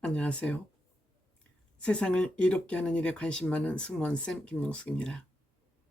안녕하세요. 세상을 이롭게 하는 일에 관심 많은 승무원쌤 김용숙입니다.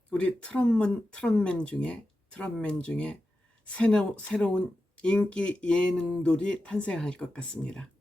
우리 트롯맨, 트롯맨 중에, 트롯맨 중에 새로, 새로운 인기 예능돌이 탄생할 것 같습니다.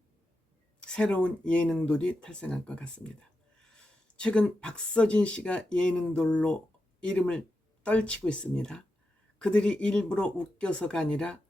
새로운 예능돌이 탄생할 것 같습니다. 최근 박서진 씨가 예능돌로 이름을 떨치고 있습니다. 그들이 일부러 웃겨서가 아니라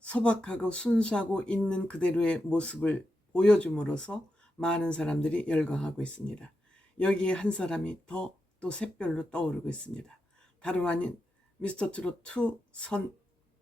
소박하고 순수하고 있는 그대로의 모습을 보여줌으로써 많은 사람들이 열광하고 있습니다. 여기에 한 사람이 더 또 샛별로 떠오르고 있습니다. 다름 아닌 미스터 트롯 2 선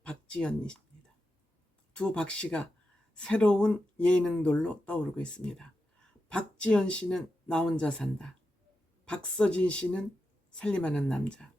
박지연입니다. 두 박 씨가 새로운 예능돌로 떠오르고 있습니다. 박지연 씨는 나 혼자 산다. 박서진 씨는 살림하는 남자.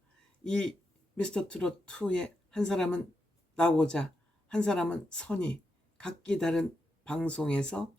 이 미스터 트롯 2의 한 사람은 나오자 한 사람은 선이 각기 다른 방송에서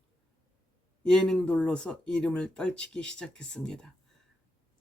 예능돌로서 이름을 떨치기 시작했습니다.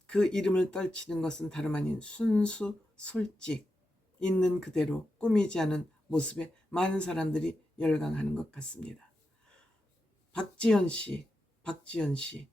그 이름을 떨치는 것은 다름 아닌 순수, 솔직, 있는 그대로 꾸미지 않은 모습에 많은 사람들이 열광하는 것 같습니다. 박지현 씨, 박지현 씨,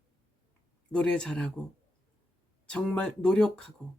노래 잘하고, 정말 노력하고,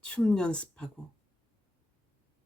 춤 연습하고,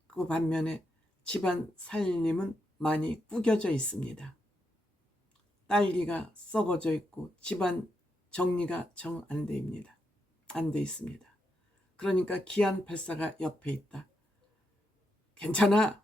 그 반면에 집안 살림은 많이 꾸겨져 있습니다. 딸기가 썩어져 있고 집안 정리가 정 안 돼입니다. 안 돼 있습니다. 그러니까 기안 팔사가 옆에 있다. 괜찮아.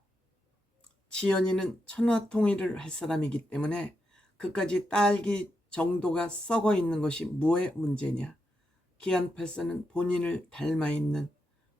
지연이는 천하통일을 할 사람이기 때문에 그까지 딸기 정도가 썩어 있는 것이 뭐의 문제냐. 기안 팔사는 본인을 닮아 있는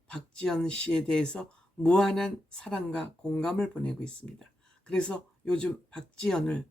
박지연 씨에 대해서 무한한 사랑과 공감을 보내고 있습니다. 그래서 요즘 박지연을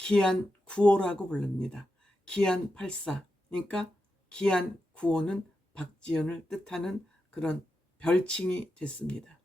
기안 9호라고 부릅니다. 기안 84. 그러니까 기안 9호는 박지연을 뜻하는 그런 별칭이 됐습니다.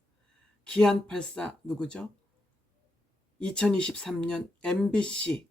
기안 84 누구죠? 2023년 MBC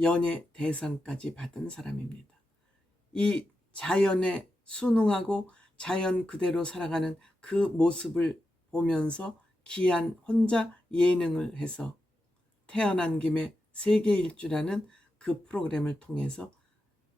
연예 대상까지 받은 사람입니다. 이 자연에 순응하고 자연 그대로 살아가는 그 모습을 보면서 기안 혼자 예능을 해서 태어난 김에 세계 일주라는 그 프로그램을 통해서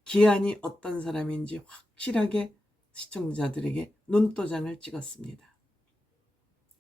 기안이 어떤 사람인지 확실하게 시청자들에게 눈도장을 찍었습니다.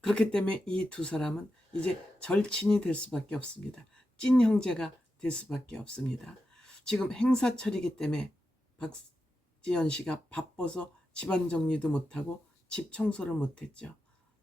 그렇기 때문에 이 두 사람은 이제 절친이 될 수밖에 없습니다. 찐 형제가 될 수밖에 없습니다. 지금 행사철이기 때문에 박지연 씨가 바빠서 집안 정리도 못하고 집 청소를 못했죠.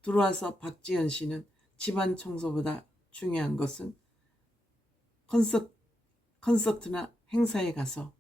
들어와서 박지연 씨는 집안 청소보다 중요한 것은 콘서트, 콘서트나 행사에 가서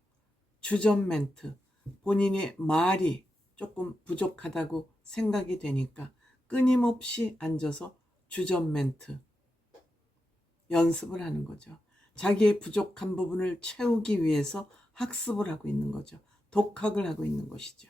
주전 멘트, 본인의 말이 조금 부족하다고 생각이 되니까 끊임없이 앉아서 주전 멘트 연습을 하는 거죠. 자기의 부족한 부분을 채우기 위해서 학습을 하고 있는 거죠. 독학을 하고 있는 것이죠.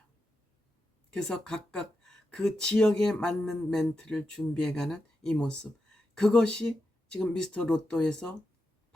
그래서 각각 그 지역에 맞는 멘트를 준비해가는 이 모습. 그것이 지금 미스터 로또에서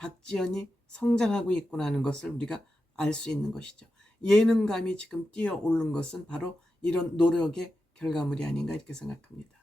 박지연이 성장하고 있구나 하는 것을 우리가 알 수 있는 것이죠. 예능감이 지금 뛰어오른 것은 바로 이런 노력의 결과물이 아닌가 이렇게 생각합니다.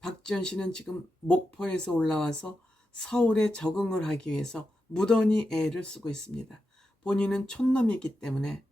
박지연 씨는 지금 목포에서 올라와서 서울에 적응을 하기 위해서 무던히 애를 쓰고 있습니다. 본인은 촌놈이기 때문에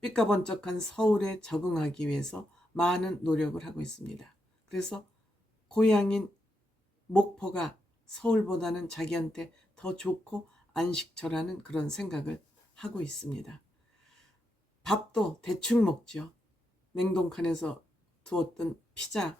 삐까번쩍한 서울에 적응하기 위해서 많은 노력을 하고 있습니다. 그래서 고향인 목포가 서울보다는 자기한테 더 좋고 안식처라는 그런 생각을 하고 있습니다. 밥도 대충 먹죠. 냉동칸에서 두었던 피자,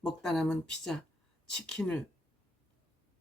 먹다 남은 피자, 치킨을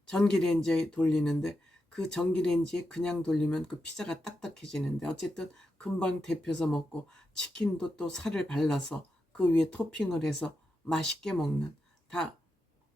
전기레인지에 돌리는데 그 전기레인지에 그냥 돌리면 그 피자가 딱딱해지는데 어쨌든 금방 데펴서 먹고 치킨도 또 살을 발라서 그 위에 토핑을 해서 맛있게 먹는 다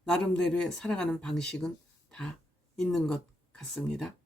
나름대로의 살아가는 방식은 다 있는 것 같습니다.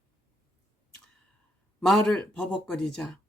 말을 버벅거리자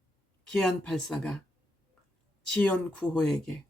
기안 84가 지연 9호에게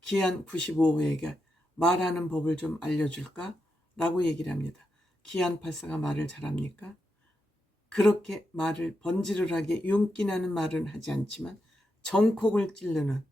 기안 95호에게 말하는 법을 좀 알려줄까? 라고 얘기를 합니다. 기안 84가 말을 잘합니까? 그렇게 말을 번지르르하게 윤기나는 말은 하지 않지만 정콕을 찌르는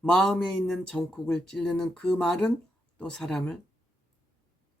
마음에 있는 정콕을 찌르는 그 말은 또 사람을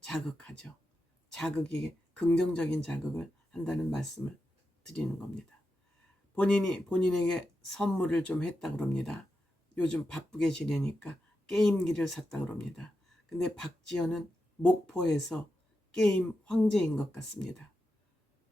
자극하죠. 자극이 긍정적인 자극을 한다는 말씀을 드리는 겁니다. 본인이 본인에게 선물을 좀 했다 그럽니다. 요즘 바쁘게 지내니까 게임기를 샀다 그럽니다. 근데 박지연은 목포에서 게임 황제인 것 같습니다.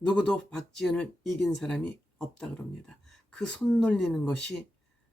누구도 박지연을 이긴 사람이 없다 그럽니다. 그 손 놀리는 것이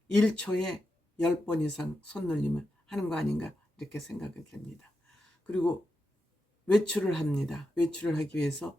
1초에 10번 이상 손 놀림을 하는 거 아닌가 이렇게 생각이 됩니다. 그리고 외출을 합니다. 외출을 하기 위해서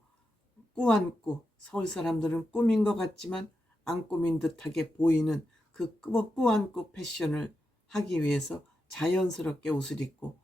꾸안꾸 서울 사람들은 꾸민 것 같지만 안 꾸민 듯하게 보이는 그 꾸- 꾸안꾸 패션을 하기 위해서 자연스럽게 옷을 입고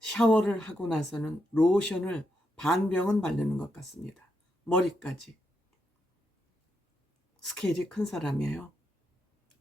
샤워를 하고 나서는 로션을 반병은 바르는 것 같습니다. 머리까지. 스케일이 큰 사람이에요.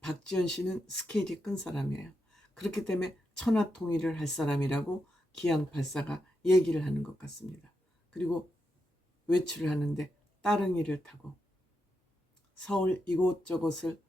박지현 씨는 스케일이 큰 사람이에요. 그렇기 때문에 천하통일을 할 사람이라고 기안 팔사가 얘기를 하는 것 같습니다. 그리고 외출을 하는데 따릉이를 타고 서울 이곳저곳을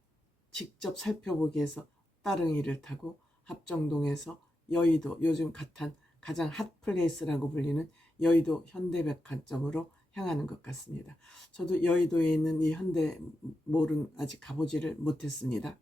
직접 살펴보기 위해서 따릉이를 타고 합정동에서 여의도 요즘 핫한 가장 핫플레이스라고 불리는 여의도 현대백화점으로 향하는 것 같습니다. 저도 여의도에 있는 이 현대몰은 아직 가보지를 못했습니다.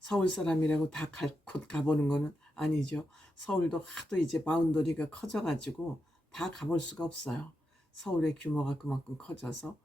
서울 사람이라고 다 갈 곳 가보는 거는 아니죠. 서울도 하도 이제 바운더리가 커져가지고 다 가볼 수가 없어요. 서울의 규모가 그만큼 커져서.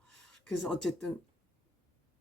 그래서 어쨌든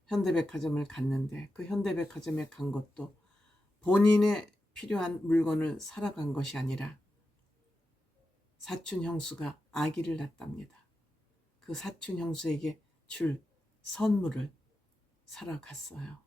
현대백화점을 갔는데 그 현대백화점에 간 것도 본인의 필요한 물건을 사러 간 것이 아니라 사촌 형수가 아기를 낳답니다. 그 사촌 형수에게 줄 선물을 사러 갔어요.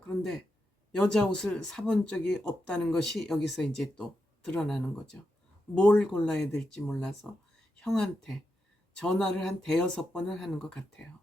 그런데 여자 옷을 사본 적이 없다는 것이 여기서 이제 또 드러나는 거죠. 뭘 골라야 될지 몰라서 형한테 전화를 한 대여섯 번을 하는 것 같아요.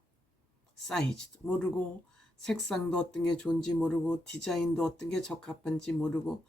사이즈도 모르고 색상도 어떤 게 좋은지 모르고 디자인도 어떤 게 적합한지 모르고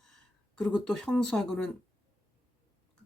그리고 또 형수하고는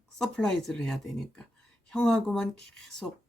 서프라이즈를 해야 되니까 형하고만 계속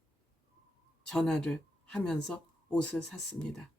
전화를 하면서 옷을 샀습니다.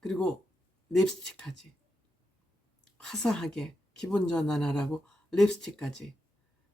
그리고 립스틱까지 화사하게 기분 전환하라고 립스틱까지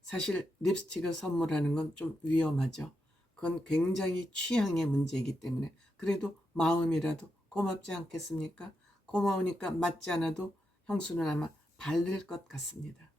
사실 립스틱을 선물하는 건 좀 위험하죠. 그건 굉장히 취향의 문제이기 때문에 그래도 마음이라도 고맙지 않겠습니까? 고마우니까 맞지 않아도 형수는 아마 바를 것 같습니다.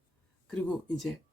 그리고 이제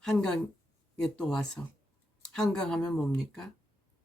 한강에 또 와서 한강 하면 뭡니까?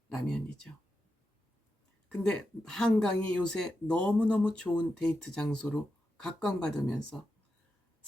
라면이죠. 근데 한강이 요새 너무너무 좋은 데이트 장소로 각광받으면서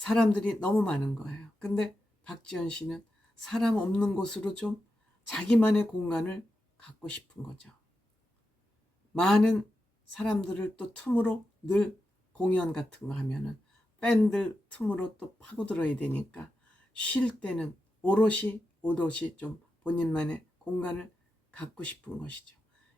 사람들이 너무 많은 거예요. 근데 박지현 씨는 사람 없는 곳으로 좀 자기만의 공간을 갖고 싶은 거죠. 많은 사람들을 또 틈으로 늘 공연 같은 거 하면은 밴드 틈으로 또 파고들어야 되니까 쉴 때는 오롯이 오롯이 좀 본인만의 공간을 갖고 싶은 것이죠.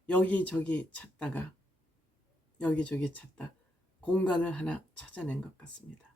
여기저기 찾다가 여기저기 찾다 공간을 하나 찾아낸 것 같습니다.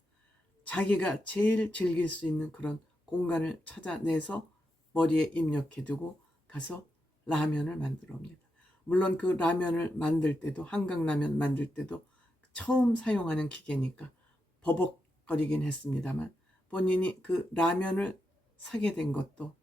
자기가 제일 즐길 수 있는 그런 공간을 찾아내서 머리에 입력해 두고 가서 라면을 만들어 옵니다. 물론 그 라면을 만들 때도 한강라면 만들 때도 처음 사용하는 기계니까 버벅거리긴 했습니다만 본인이 그 라면을 사게 된 것도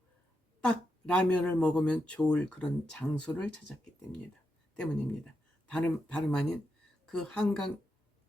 딱 라면을 먹으면 좋을 그런 장소를 찾았기 때문입니다. 때문입니다. 다름 다름 아닌 그 한강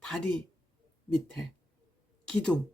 다리 밑에 기둥.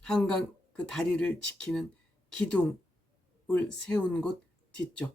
한강 그 다리를 지키는 기둥을 세운 곳 뒤쪽.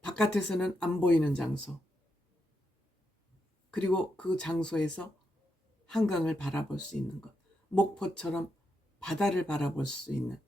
바깥에서는 안 보이는 장소. 그리고 그 장소에서 한강을 바라볼 수 있는 것. 목포처럼 바다를 바라볼 수 있는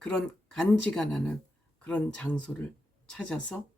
그런 간지가 나는 그런 장소를 찾아서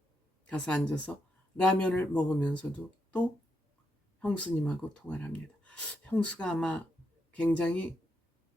가서 앉아서 라면을 먹으면서도 또 형수님하고 통화를 합니다. 형수가 아마 굉장히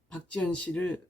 박지현 씨를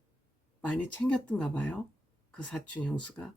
많이 챙겼던가 봐요. 그 사촌 형수가.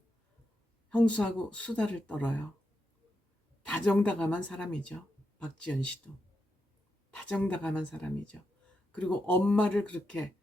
형수하고 수다를 떨어요. 다정다감한 사람이죠. 박지현 씨도. 다정다감한 사람이죠. 그리고 엄마를 그렇게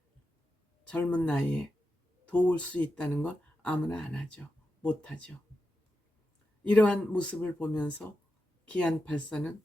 젊은 나이에 도울 수 있다는 건 아무나 안 하죠. 못 하죠. 이러한 모습을 보면서 기안 팔사는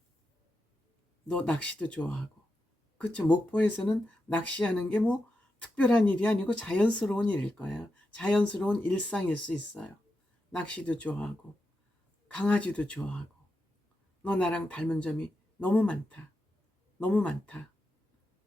너 낚시도 좋아하고 그렇죠. 목포에서는 낚시하는 게 뭐 특별한 일이 아니고 자연스러운 일일 거예요. 자연스러운 일상일 수 있어요. 낚시도 좋아하고 강아지도 좋아하고 너 나랑 닮은 점이 너무 많다. 너무 많다.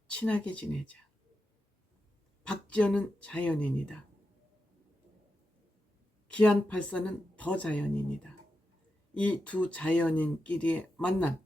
친하게 지내자. 박지연은 자연인이다. 기안84는 더 자연인이다. 이 두 자연인끼리의 만남.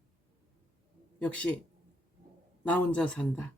역시 나 혼자 산다.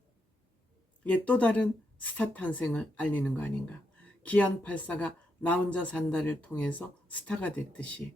이게 또 다른 스타 탄생을 알리는 거 아닌가. 기안84가 나 혼자 산다를 통해서 스타가 됐듯이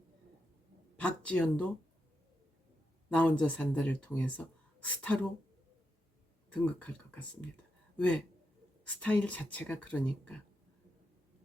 박지연도 나 혼자 산다를 통해서 스타로 등극할 것 같습니다. 왜? 스타일 자체가 그러니까.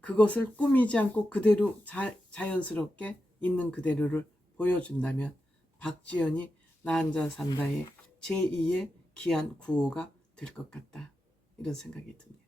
그것을 꾸미지 않고 그대로 자, 자연스럽게 있는 그대로를 보여준다면 박지연이 나 혼자 산다의 제2의 기한 구호가 될 것 같다. 이런 생각이 듭니다.